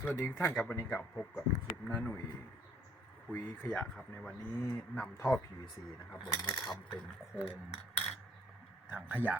สวัสดีทุกท่านครับวันนี้กับพบกับคลิปหน้าหนุ่ยคุยขยะครับ ในวันนี้นำท่อ PVC นะครับผมมาทำเป็นโคมถังขยะ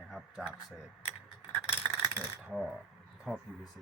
นะครับ จากเศษเศษท่อท่อ PVC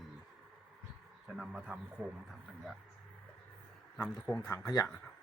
จะนำมาทำโคมถังขยะนำโคมถังขยะนะครับ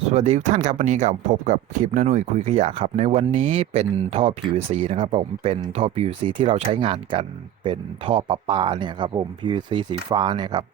สวัสดีทุกท่านครับวันนี้กับพบกับคลิปนนุ่ยคุยขยะครับ ในวันนี้เป็นท่อ PVC นะครับผมเป็นท่อ PVC ที่เราใช้งานกันเป็นท่อประปาเนี่ยครับผม PVC สีฟ้าเนี่ยครับ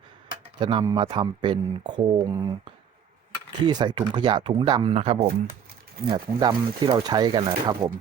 จะนำมาทำเป็นโครงที่ใส่ถุงขยะถุงดำนะครับผมเนี่ยถุงดำที่เราใช้กันนะครับผม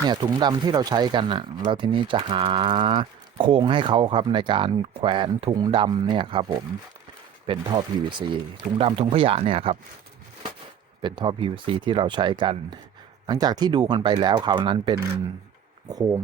เนี่ยถุงดำที่เราใช้กันอะแล้วทีนี้จะหาโครงให้เขาครับในการแขวนถุงดำเนี่ยครับผม เป็นท่อ PVC ถุงดำถุงขยะเนี่ยครับ เป็นท่อ PVC ที่เราใช้กัน หลังจากที่ดูกันไปแล้วครานั้นเป็นโครง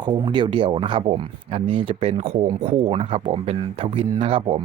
โครงเดี่ยวๆนะครับ ผม อันนี้จะเป็นโครงคู่นะครับ ผมเป็นทวินนะครับ ผม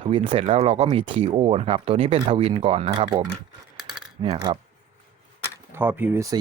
ทวินเสร็จแล้วเราก็มี TO นะครับ ตัวนี้เป็นทวินก่อนนะครับ ผมเนี่ยครับท่อ PVC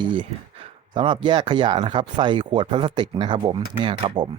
สำหรับแยกขยะนะครับ ใส่ขวดพลาสติกนะครับ ผมเนี่ยครับผม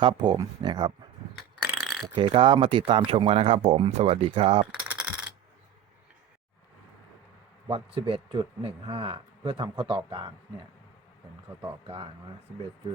ครับผมเนี่ยครับ โอเคครับมาติดตามชมกันนะครับผมสวัสดีครับ วัด 11.15 เพื่อทำข้อต่อกลางเนี่ยเป็นข้อต่อกลางนะ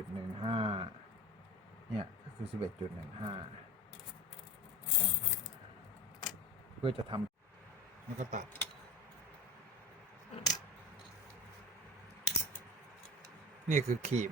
11.15 เนี่ยก็คือ 11.15 เพื่อจะทำแล้วก็ตัดนี่คือครีม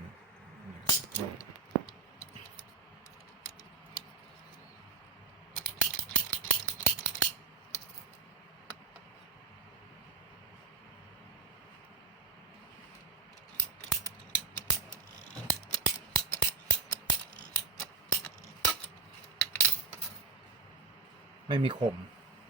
ไม่มีคม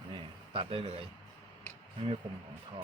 นี่ตัดได้เลย ไม่มีคมของท่อ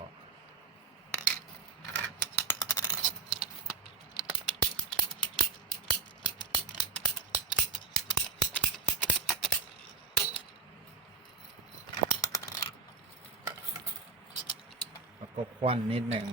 แล้วก็ควันนิดหนึ่ง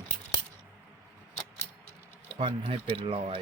ควันให้เป็นรอย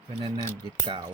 เพื่อแน่นๆยึดกาว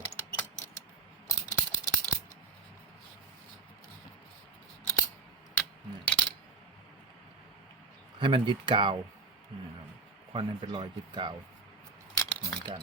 ให้มันยึดกาวครับควันให้เป็นรอยยึดกาวเหมือนกัน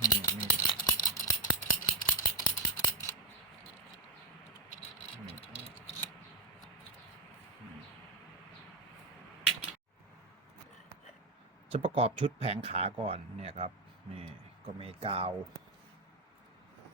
นี่นี่ จะประกอบชุดแผงขาก่อนเนี่ยครับนี่ก็มีกาว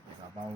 นี่ครับเอา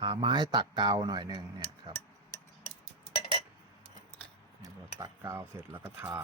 หาไม้ตักกาวหน่อยหนึ่งเนี่ยครับเนี่ยพอตักกาวเสร็จแล้วก็ทา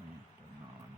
นี่ตัวนอน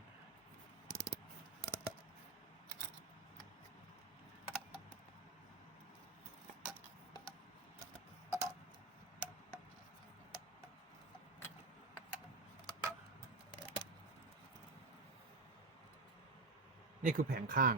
นี่คือแผงข้าง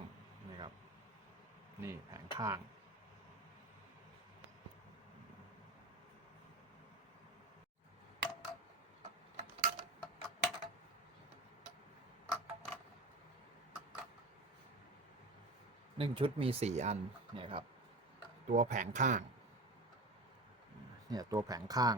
นะครับ นี่แผงข้าง หนึ่งชุดมีสี่อัน เนี่ยครับ ตัวแผงข้าง เนี่ยตัวแผงข้าง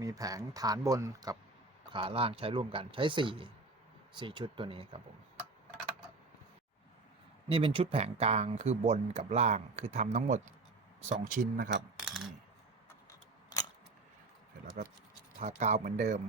มีแผงฐานบนกับขาล่างใช้ร่วมกันใช้สี่สี่ชุดตัวนี้ครับผม นี่เป็นชุดแผงกลางคือบนกับล่าง คือทำทั้งหมดสองชิ้นนะครับนี่เสร็จแล้วก็ทากาวเหมือนเดิม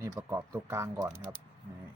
นี่ประกอบตัวกลางก่อนครับนี่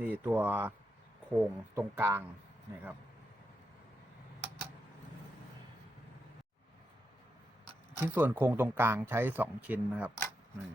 นี่ตัวโครงตรงกลางนี่ครับ ชิ้นส่วนโครงตรงกลางใช้สองชิ้นนะครับนี่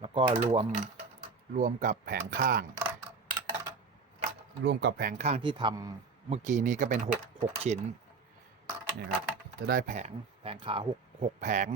แล้วก็รวมรวมกับแผงข้าง รวมกับแผงข้างที่ทำเมื่อกี้นี้ก็เป็นหกหกชิ้นนี่ครับจะได้แผงแผงขาหกหกแผง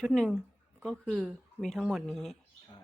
ชุดหนึ่งก็คือมีทั้งหมดนี้ ใช่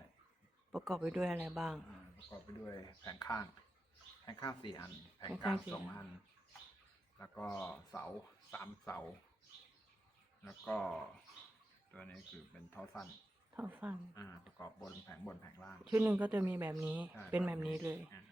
ประกอบไปด้วยอะไรบ้าง อ่าประกอบไปด้วยแผงข้าง แผงข้างสี่อัน แผงแผงกลาข้างงสี่ สองอัน แล้วก็เสาสามเสา แล้วก็ ตัวนี้คือเป็นท่อสั้น เท่าฟันอ่า ประกอบบนแผงบนแผงล่างชุดหนึ่งก็จะมีแบบนี้ใช่เป็นแบบนี้เลยอ่า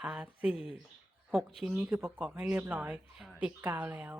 ขาสี่หกชิ้นนี่คือประกอบให้เรียบร้อย ใช่ ติดกาวแล้ว